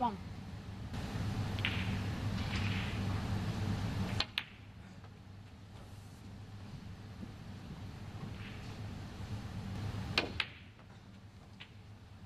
One.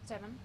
Seven.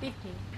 Fifteen.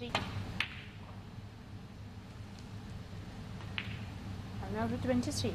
Twenty-three. Another twenty-three.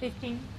15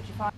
55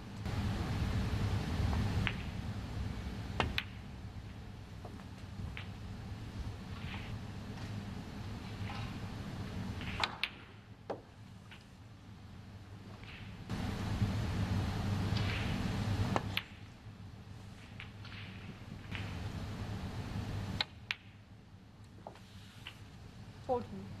14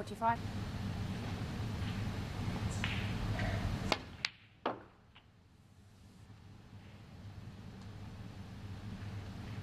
45.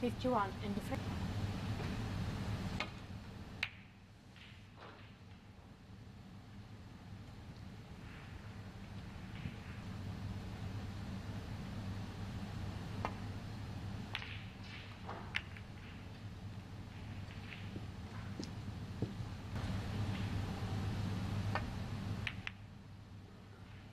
Fifty-one in the front.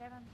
seven.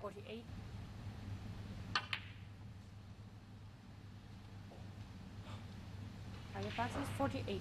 Forty-eight. Passes 48?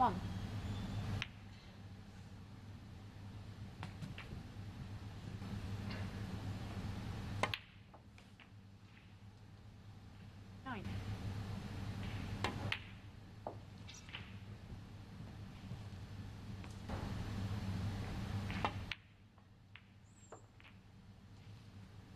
One. Nine.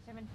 Seven.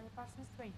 Riley Parsons three.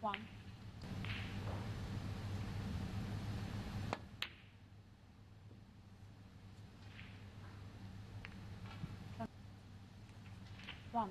One. One.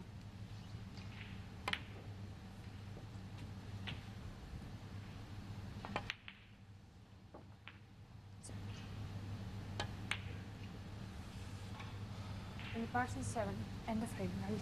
Riley Parsons seven. End of frame. Right?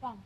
One.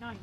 Nine.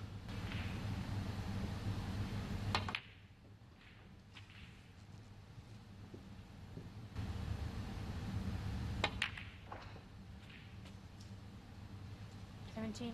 Seventeen.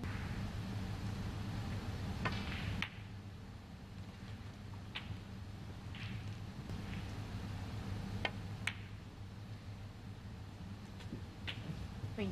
Three.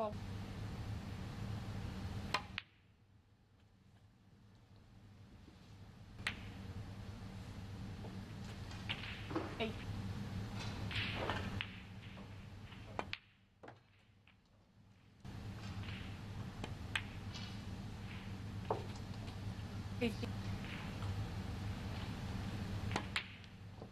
Four.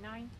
39.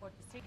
Forty-six.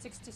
60.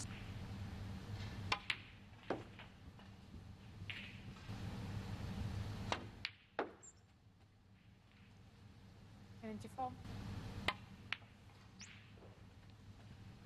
Seventy-four.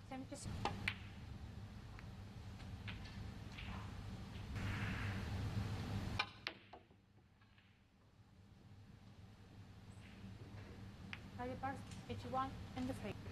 Seventy-six. Eighty-one and the three.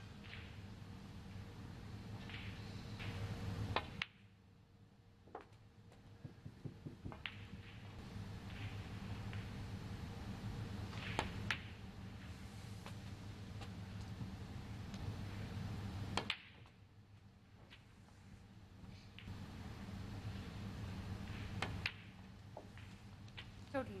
Totally.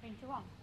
Twenty-one.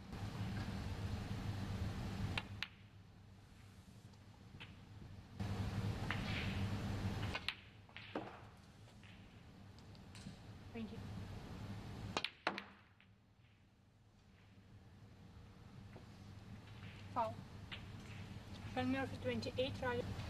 Paul. Van 28 Royal.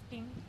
15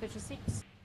Thirty-six. Sixty.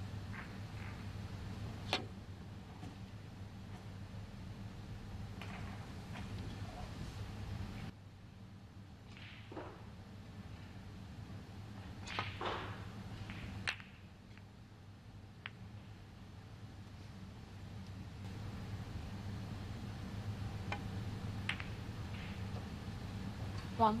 One.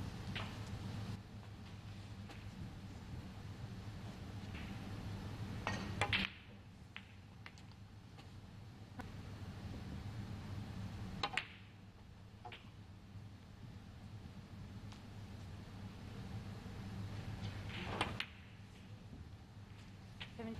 Seven.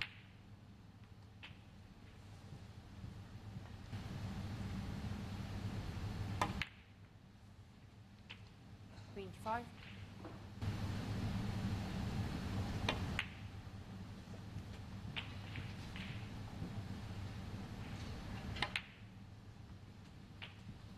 Twenty-five.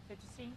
Thirty-three.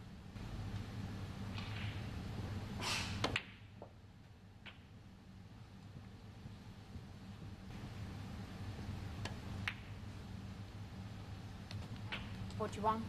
Forty-one.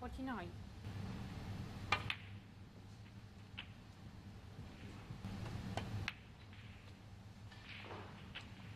Forty-nine.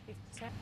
Fifty-seven.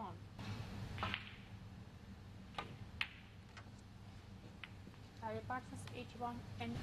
Eighty-one. Riley Parsons, eighty-one, and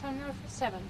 Turner for seven.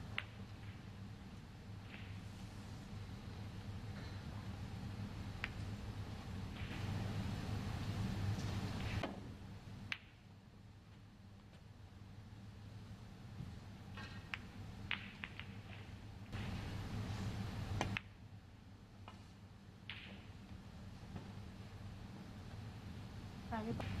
알겠다.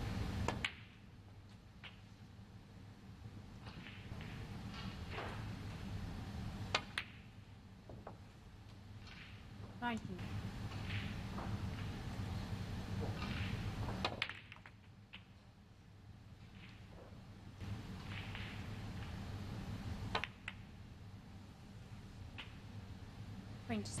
프렌치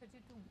돼지둥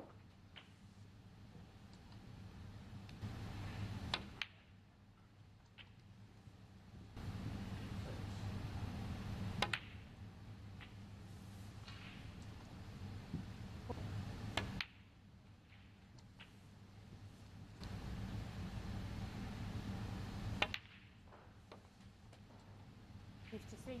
Twenty. Thirty-two. Fifty-three.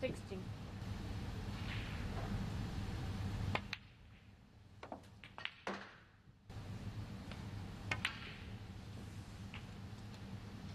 Sixty.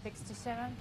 Sixty-seven.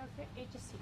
Murphy, eighty-six.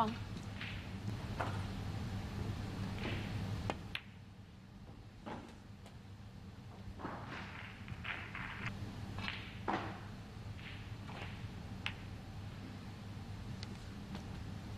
One.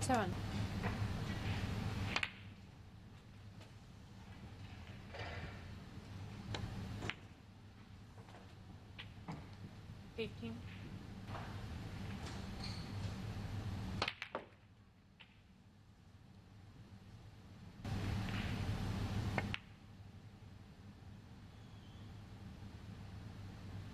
Seven.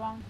Fifty-one.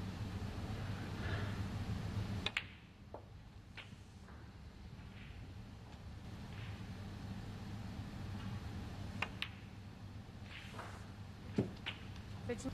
Fifty.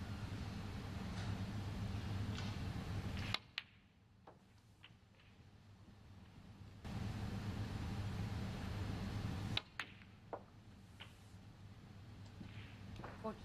Forty.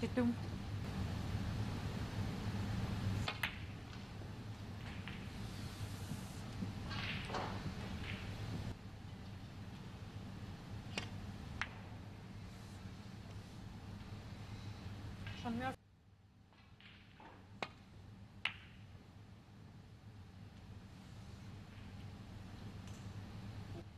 Fifty-two.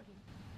County.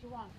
Jody. Fifty-one.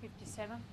Fifty-seven.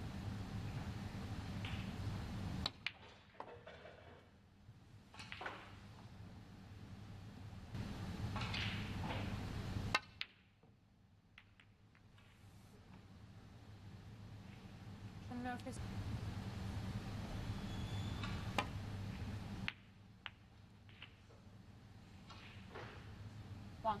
One.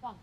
One.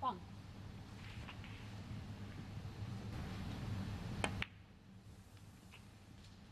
One.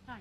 Nine.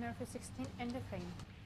Murphy 16 and the frame.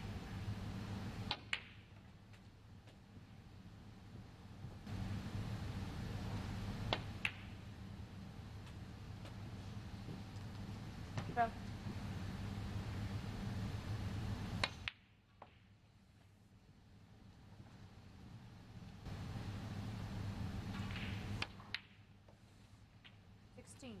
thing.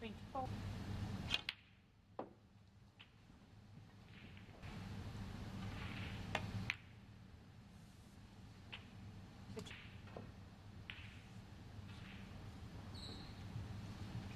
Wait, fall.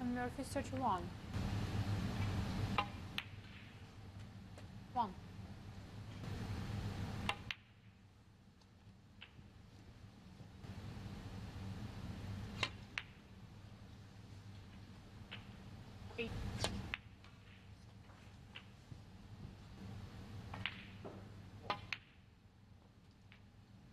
I'm such.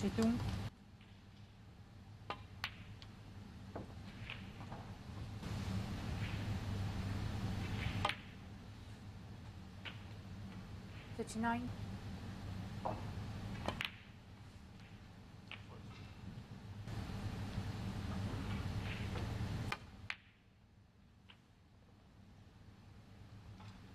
c'est tout. C'est une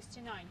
69.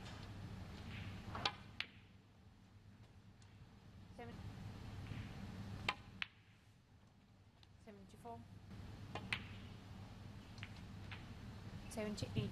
74. 78.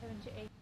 78.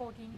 布丁。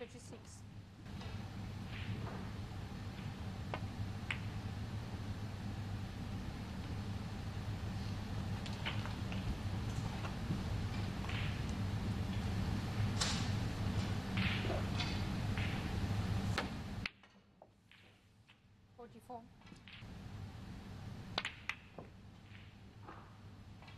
36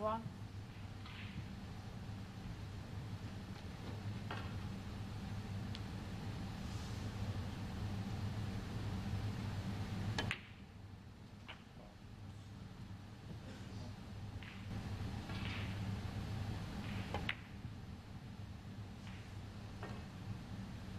one.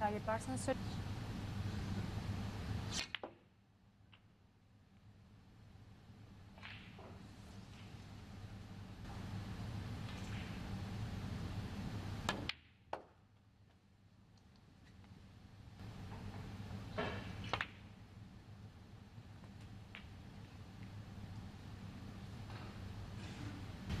Ali zo?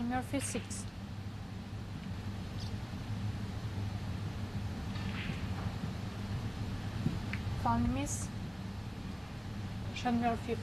Shaun Murphy, six. Found miss. Shaun Murphy,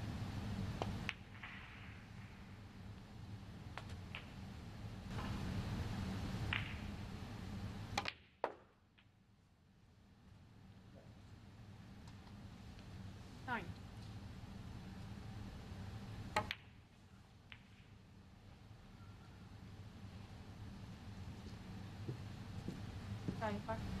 到一块儿。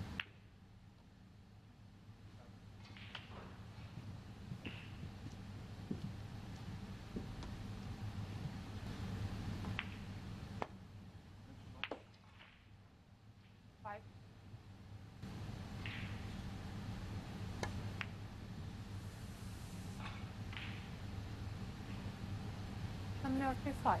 notified.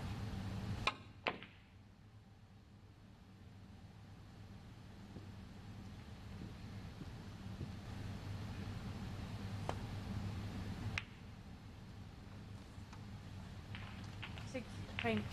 Six,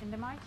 in the mic.